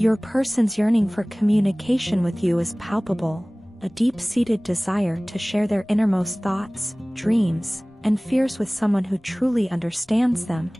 Your person's yearning for communication with you is palpable, a deep-seated desire to share their innermost thoughts, dreams, and fears with someone who truly understands them.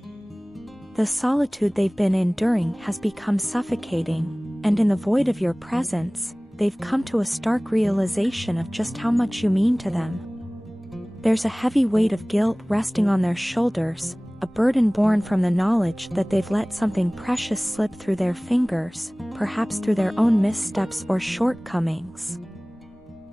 The solitude they've been enduring has become suffocating, and in the void of your presence, they've come to a stark realization of just how much you mean to them. There's a heavy weight of guilt resting on their shoulders, a burden born from the knowledge that they've let something precious slip through their fingers, perhaps through their own missteps or shortcomings.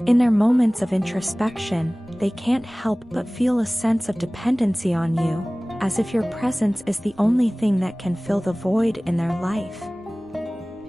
In their moments of introspection, they can't help but feel a sense of dependency on you, as if your presence is the only thing that can fill the void in their life.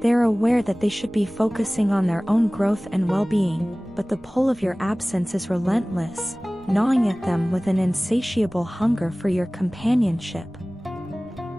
They're aware that they should be focusing on their own growth and well-being, but the pull of your absence is relentless, gnawing at them with an insatiable hunger for your companionship.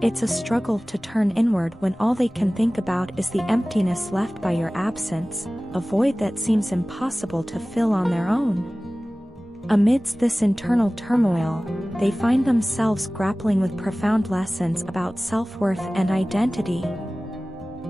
It's a struggle to turn inward when all they can think about is the emptiness left by your absence, a void that seems impossible to fill on their own. Amidst this internal turmoil, they find themselves grappling with profound lessons about self-worth and identity.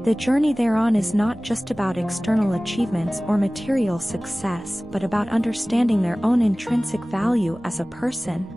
The journey they're is not just about external achievements or material success but about understanding their own intrinsic value as a person.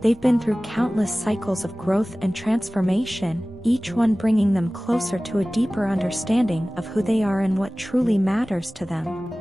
They've been through countless cycles of growth and transformation, each one bringing them closer to a deeper understanding of who they are and what truly matters to them.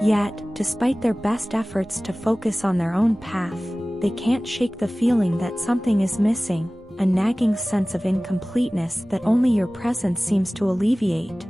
Yet, despite their best efforts to focus on their own path, they can't shake the feeling that something is missing, a nagging sense of incompleteness that only your presence seems to alleviate.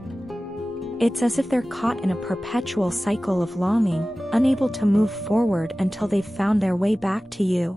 It's as if they're caught in a perpetual cycle of longing, unable to move forward until they've found their way back to you.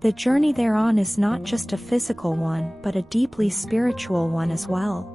The journey they're on is not just a physical one but a deeply spiritual one as well.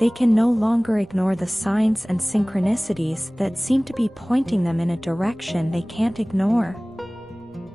They can no longer ignore the signs and synchronicities that seem to be pointing them in a direction they can't ignore.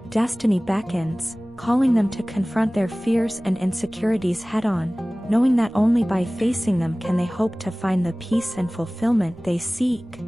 Destiny beckons, calling them to confront their fears and insecurities head-on, knowing that only by facing them can they hope to find the peace and fulfillment they seek.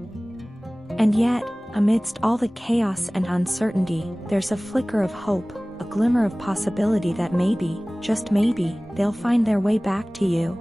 And yet, amidst all the chaos and uncertainty, there's a flicker of hope, a glimmer of possibility that maybe, just maybe, they'll find their way back to you.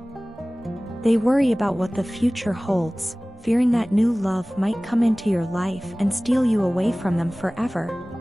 They worry about what the future holds, fearing that new love might come into your life and steal you away from them forever.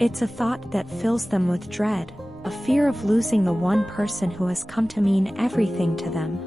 It's a thought that fills them with dread, a fear of losing the one person who has come to mean everything to them.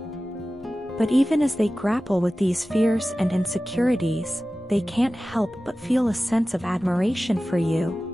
But even as they grapple with these fears and insecurities, they can't help but feel a sense of admiration for you,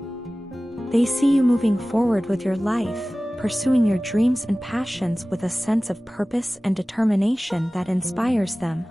they see you moving forward with your life, pursuing your dreams and passions with a sense of purpose and determination that inspires them.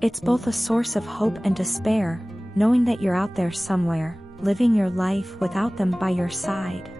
It's both a source of hope and despair, knowing that you're out there somewhere, living your life without them by your side.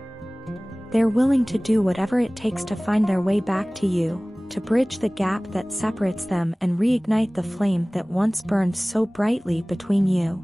They're willing to do whatever it takes to find their way back to you, to bridge the gap that separates them and reignite the flame that once burned so brightly between you.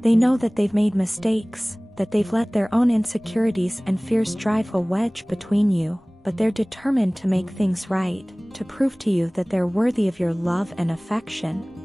They know that they've made mistakes, that they've let their own insecurities and fears drive a wedge between you, but they're determined to make things right, to prove to you that they're worthy of your love and affection.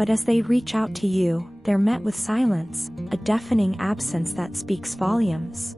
But as they reach out to you, they're met with silence, a deafening absence that speaks volumes.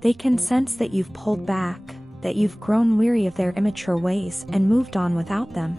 They can sense that you've pulled back, that you've grown weary of their immature ways and moved on without them.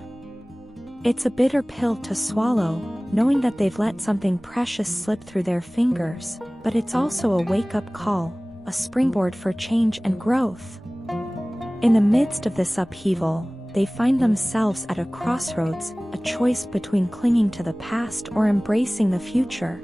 It's a bitter pill to swallow, knowing that they've let something precious slip through their fingers, but it's also a wake-up call, a springboard for change and growth. In the midst of this upheaval, they find themselves at a crossroads, a choice between clinging to the past or embracing the future.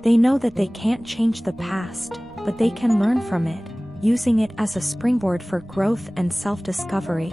They know that they can't change the past, but they can learn from it, using it as a springboard for growth and self-discovery.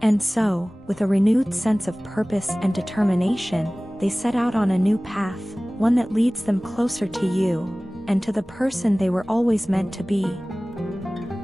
And so, with a renewed sense of purpose and determination, they set out on a new path, one that leads them closer to you, and to the person they were always meant to be.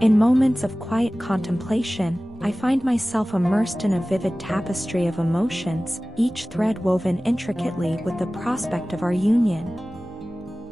In moments of quiet contemplation, I find myself immersed in a vivid tapestry of emotions, each thread woven intricately with the prospect of our union.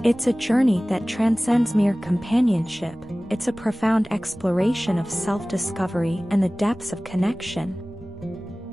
It's a journey that transcends mere companionship, it's a profound exploration of self-discovery and the depths of connection.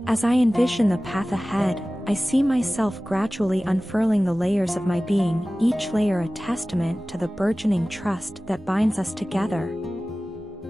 As I envision the path ahead, I see myself gradually unfurling the layers of my being, each layer a testament to the burgeoning trust that binds us together.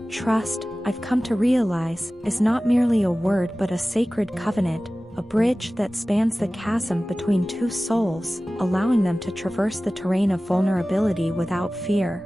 Trust, I've come to realize, is not merely a word but a sacred covenant, a bridge that spans the chasm between two souls, allowing them to traverse the terrain of vulnerability without fear.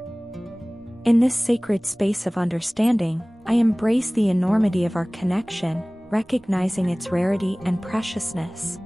In this sacred space of understanding, I embrace the enormity of our connection, recognizing its rarity and preciousness.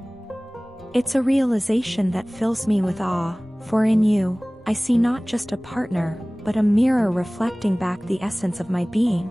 It's a realization that fills me with awe, for in you, I see not just a partner, but a mirror reflecting back the essence of my being.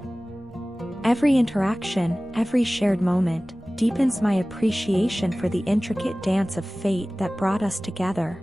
Every interaction, every shared moment, deepens my appreciation for the intricate dance of fate that brought us together.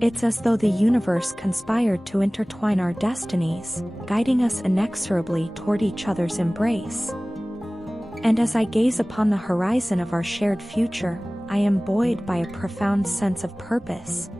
It's as though the universe conspired to intertwine our destinies, guiding us inexorably toward each other's embrace. And as I gaze upon the horizon of our shared future, I am buoyed by a profound sense of purpose.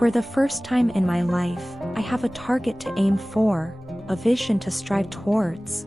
For the first time in my life, I have a target to aim for, a vision to strive towards.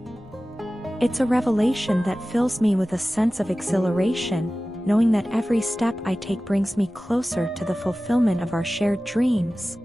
It's a revelation that fills me with a sense of exhilaration, knowing that every step I take brings me closer to the fulfillment of our shared dreams.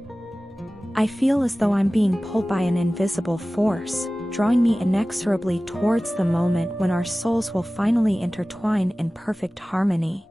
I feel as though I'm being pulled by an invisible force, drawing me inexorably towards the moment when our souls will finally intertwine in perfect harmony.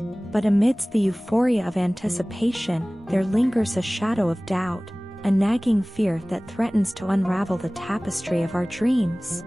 But amidst the euphoria of anticipation, there lingers a shadow of doubt, a nagging fear that threatens to unravel the tapestry of our dreams.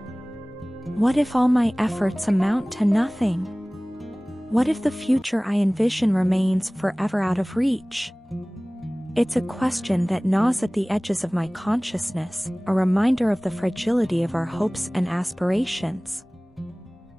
What if all my efforts amount to nothing? What if the future I envision remains forever out of reach? It's a question that gnaws at the edges of my consciousness, a reminder of the fragility of our hopes and aspirations.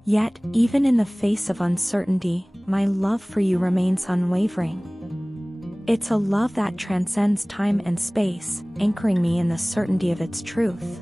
Yet, even in the face of uncertainty, my love for you remains unwavering. It's a love that transcends time and space, anchoring me in the certainty of its truth.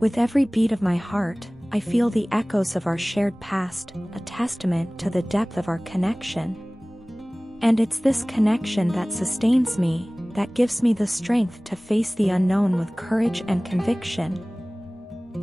With every beat of my heart, I feel the echoes of our shared past, a testament to the depth of our connection. And it's this connection that sustains me, that gives me the strength to face the unknown with courage and conviction.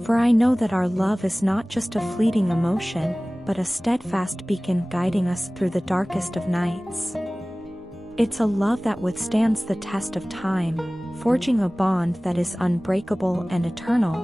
For I know that our love is not just a fleeting emotion, but a steadfast beacon guiding us through the darkest of nights. It's a love that withstands the test of time, forging a bond that is unbreakable and eternal.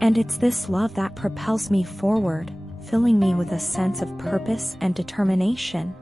And it's this love that propels me forward, filling me with a sense of purpose and determination.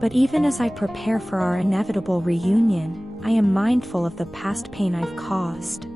But even as I prepare for our inevitable reunion, I am mindful of the past pain I've caused.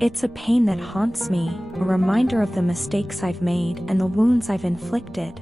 It's a pain that haunts me, a reminder of the mistakes I've made and the wounds I've inflicted.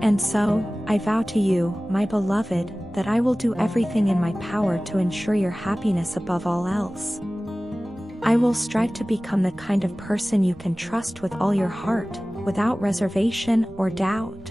And so, I vow to you, my beloved, that I will do everything in my power to ensure your happiness above all else. I will strive to become the kind of person you can trust with all your heart, without reservation or doubt.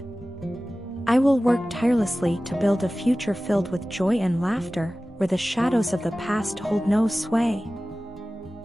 I will work tirelessly to build a future filled with joy and laughter, where the shadows of the past hold no sway.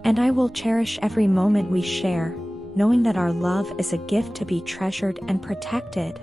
And I will cherish every moment we share, knowing that our love is a gift to be treasured and protected.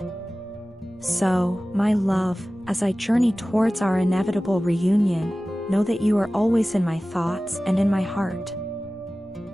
So, my love, as I journey towards our inevitable reunion, know that you are always in my thoughts and in my heart.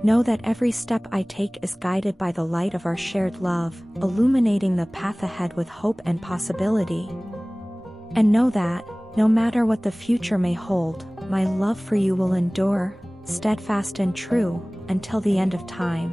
Know that every step I take is guided by the light of our shared love, illuminating the path ahead with hope and possibility. And know that, no matter what the future may hold, my love for you will endure, steadfast and true, until the end of time.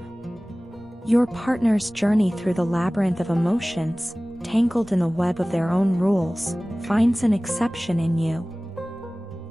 Your partner's journey through the labyrinth of emotions, tangled in the web of their own rules, finds an exception in you.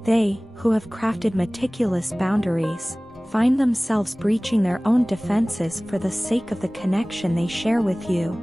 They, who have crafted meticulous boundaries, find themselves breaching their own defenses for the sake of the connection they share with you.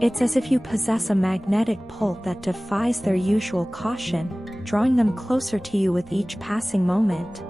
It's as if you possess a magnetic pull that defies their usual caution, drawing them closer to you with each passing moment.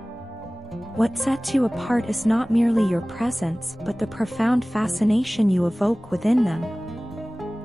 What sets you apart is not merely your presence but the profound fascination you evoke within them.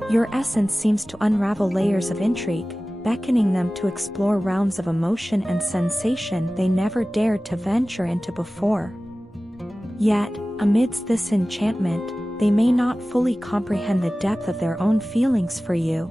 Your essence seems to unravel layers of intrigue, beckoning them to explore realms of emotion and sensation they never dared to venture into before. Yet, amidst this enchantment, they may not fully comprehend the depth of their own feelings for you.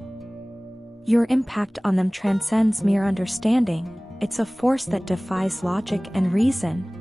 Your impact on them transcends mere understanding, it's a force that defies logic and reason.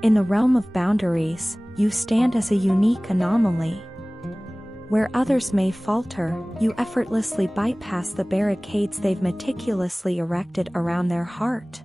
In the realm of boundaries, you stand as a unique anomaly, where others may falter, you effortlessly bypass the barricades they've meticulously erected around their heart.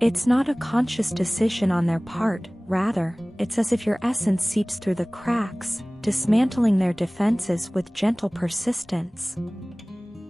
It's not a conscious decision on their part, rather, it's as if your essence seeps through the cracks, dismantling their defenses with gentle persistence.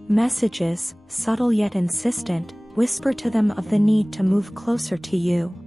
Messages, subtle yet insistent, whisper to them of the need to move closer to you.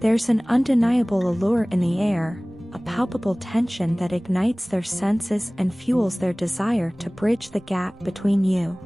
There's an undeniable allure in the air, a palpable tension that ignites their senses and fuels their desire to bridge the gap between you.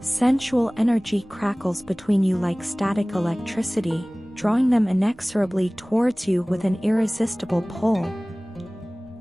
Sensual energy crackles between you like static electricity, drawing them inexorably towards you with an irresistible pull.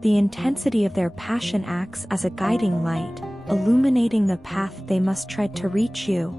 The intensity of their passion acts as a guiding light, illuminating the path they must tread to reach you.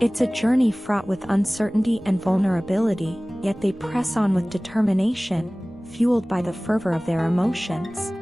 It's a journey fraught with uncertainty and vulnerability, yet they press on with determination, fueled by the fervor of their emotions.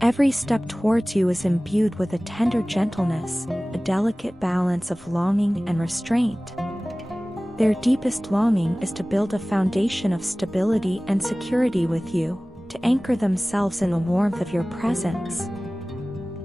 Every step towards you is imbued with a tender gentleness, a delicate balance of longing and restraint. Their deepest longing is to build a foundation of stability and security with you, to anchor themselves in the warmth of your presence.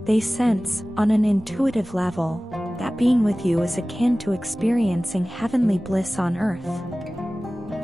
They sense, on an intuitive level, that being with you is akin to experiencing heavenly bliss on earth.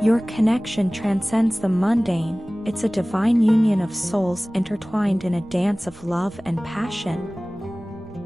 Your connection transcends the mundane, it's a divine union of souls intertwined in a dance of love and passion.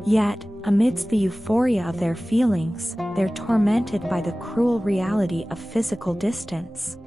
Yet, amidst the euphoria of their feelings, they're tormented by the cruel reality of physical distance.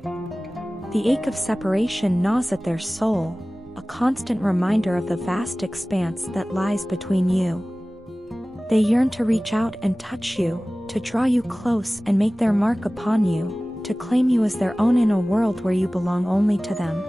The ache of separation gnaws at their soul, a constant reminder of the vast expanse that lies between you. They yearn to reach out and touch you, to draw you close and make their mark upon you, to claim you as their own in a world where you belong only to them.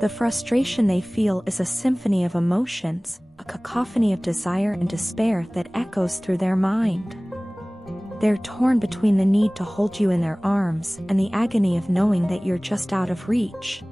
The frustration they feel is a symphony of emotions, a cacophony of desire and despair that echoes through their mind. They're torn between the need to hold you in their arms and the agony of knowing that you're just out of reach.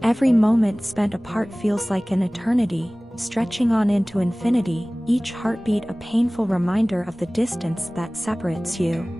Every moment spent apart feels like an eternity, stretching on into infinity, each heartbeat a painful reminder of the distance that separates you.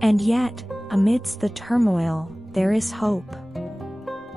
And yet, amidst the turmoil, there is hope.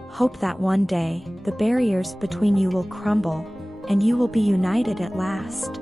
Hope that one day, the barriers between you will crumble, and you will be united at last.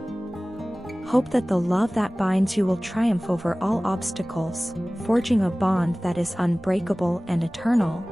Hope that the love that binds you will triumph over all obstacles, forging a bond that is unbreakable and eternal.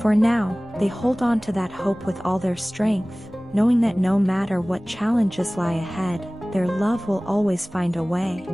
For now, they hold on to that hope with all their strength, knowing that no matter what challenges lie ahead, their love will always find a way.